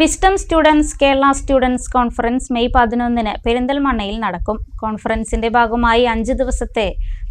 Wisdom students Kerala students conference May പതിനൊന്നിന് പെരിന്തൽമണ്ണയിൽ നടക്കും. കോൺഫറൻസിന്റെ ഭാഗമായി അഞ്ച് ദിവസത്തെ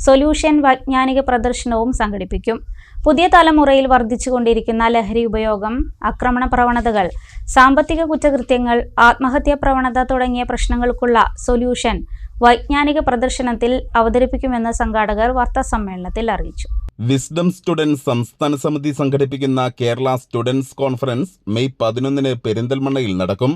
സൊല്യൂഷൻ വൈജ്ഞാനിക പ്രദർശനവും സംഘടിപ്പിക്കും. പുതിയ തലമുറയിൽ വർദ്ധിച്ചുകൊണ്ടിരിക്കുന്ന ലഹരി ഉപയോഗം ആക്രമണ പ്രവണതകൾ സാമ്പത്തിക കുറ്റകൃത്യങ്ങൾ ആത്മഹത്യാ പ്രവണത തുടങ്ങിയ പ്രശ്നങ്ങൾക്കുള്ള സൊല്യൂഷൻ വൈജ്ഞാനിക പ്രദർശനത്തിൽ അവതരിപ്പിക്കുമെന്ന് സംഘാടകർ വാർത്താസമ്മേളനത്തിൽ അറിയിച്ചു. വിസ്ഡം സ്റ്റുഡൻസ് സംസ്ഥാന സമിതി സംഘടിപ്പിക്കുന്ന കേരള സ്റ്റുഡൻസ് കോൺഫറൻസ് മെയ് പതിനൊന്നിന് പെരിന്തൽമണ്ണയിൽ നടക്കും.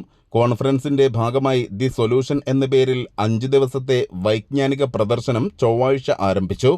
കോൺഫറൻസിന്റെ ഭാഗമായി ദി സൊല്യൂഷൻ എന്ന പേരിൽ അഞ്ച് ദിവസത്തെ വൈജ്ഞാനിക പ്രദർശനം ചൊവ്വാഴ്ച ആരംഭിച്ചു.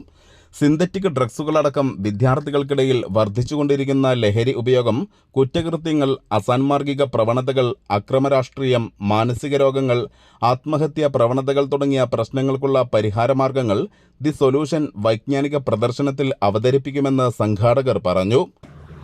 സിന്തറ്റിക് ഡ്രഗ്സുകളടക്കം വിദ്യാർത്ഥികൾക്കിടയിൽ വർദ്ധിച്ചുകൊണ്ടിരിക്കുന്ന ലഹരി ഉപയോഗം കുറ്റകൃത്യങ്ങൾ അസാൻമാർഗിക പ്രവണതകൾ അക്രമരാഷ്ട്രീയം മാനസിക രോഗങ്ങൾ ആത്മഹത്യാ പ്രവണതകൾ തുടങ്ങിയ പ്രശ്നങ്ങൾക്കുള്ള പരിഹാരമാർഗങ്ങൾ ദി സൊല്യൂഷൻ വൈജ്ഞാനിക പ്രദർശനത്തിൽ അവതരിപ്പിക്കുമെന്ന് സംഘാടകർ പറഞ്ഞു.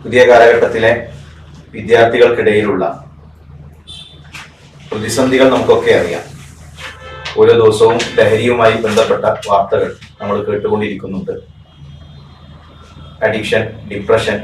പുതിയ കാലഘട്ടത്തിലെ വിദ്യാർത്ഥികൾക്കിടയിലുള്ള പ്രതിസന്ധികൾ നമുക്കൊക്കെ അറിയാം. ഓരോ ദിവസവും ലഹരിയുമായി ബന്ധപ്പെട്ട വാർത്തകൾ നമ്മൾ കേട്ടുകൊണ്ടിരിക്കുന്നുണ്ട്. അഡിക്ഷൻ ഡിപ്രഷൻ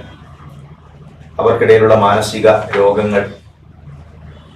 അവർക്കിടയിലുള്ള മാനസിക രോഗങ്ങൾ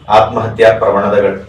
ആത്മഹത്യാ പ്രവണതകൾ.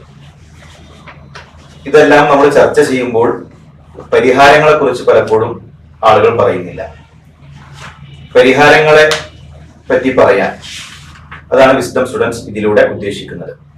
ഇതെല്ലാം നമ്മൾ ചർച്ച ചെയ്യുമ്പോൾ പരിഹാരങ്ങളെ കുറിച്ച് പലപ്പോഴും ആളുകൾ പറയുന്നില്ല. പരിഹാരങ്ങളെ പറ്റി പറയാൻ അതാണ് വിസ്ഡം സ്റ്റുഡൻസ് ഇതിലൂടെ ഉദ്ദേശിക്കുന്നത്.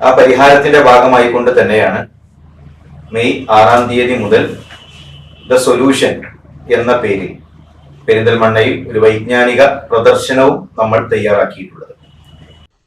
ആ പരിഹാരത്തിന്റെ ഭാഗമായിക്കൊണ്ട് തന്നെയാണ് മെയ് ആറാം തീയതി മുതൽ ദ സൊല്യൂഷൻ എന്ന പേരിൽ പെരിന്തൽമണ്ണയിൽ ഒരു വൈജ്ഞാനിക പ്രദർശനവും നമ്മൾ തയ്യാറാക്കിയിട്ടുള്ളത്.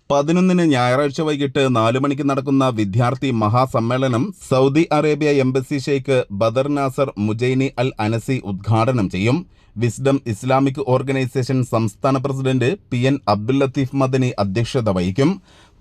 പതിനൊന്നിന് ഞായറാഴ്ച വൈകിട്ട് നാലു മണിക്ക് നടക്കുന്ന വിദ്യാർത്ഥി മഹാസമ്മേളനം Saudi Arabia embassy Sheikh Badr Nasser Mujaini Al Anazi ഉദ്ഘാടനം ചെയ്യും. വിസ്ഡം ഇസ്ലാമിക് ഓർഗനൈസേഷൻ സംസ്ഥാന president P N Abdul Latheef Madani അധ്യക്ഷത വഹിക്കും.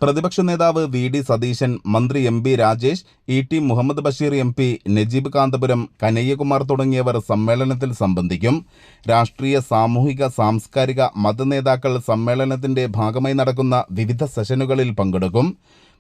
പ്രതിപക്ഷ നേതാവ് വി ഡി സതീശൻ മന്ത്രി M B Rajesh E T Muhammad Basheer M P Najeeb Kanthapuram Kanhaiya Kumar തുടങ്ങിയവർ സമ്മേളനത്തിൽ സംബന്ധിക്കും. രാഷ്ട്രീയ സാമൂഹിക സാംസ്കാരിക മതനേതാക്കൾ സമ്മേളനത്തിന്റെ ഭാഗമായി നടക്കുന്ന വിവിധ സെഷനുകളിൽ പങ്കെടുക്കും.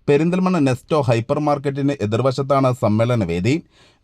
പെരിന്തൽമണ്ണ നെസ്റ്റോ ഹൈപ്പർ മാർക്കറ്റിന് എതിർവശത്താണ് സമ്മേളനവേദി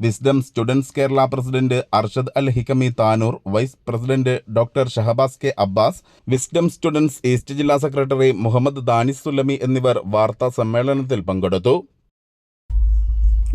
wisdom students Kerala president Arshad Al Hikami Tanur vice president doctor Shahabas K Abbas wisdom students east ജില്ലാ സെക്രട്ടറി മുഹമ്മദ് ദാനിസ് സുല്ലമി എന്നിവർ വാർത്താ സമ്മേളനത്തിൽ പങ്കെടുത്തു.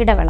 ഇടവേള.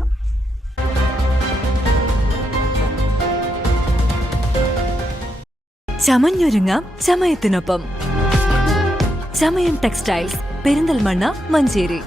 ചമഞ്ഞൊരുങ്ങാം ചമയത്തിനൊപ്പം. ചമയം ടെക്സ്റ്റൈൽസ്. പെരിന്തൽമണ്ണ മഞ്ചേരി.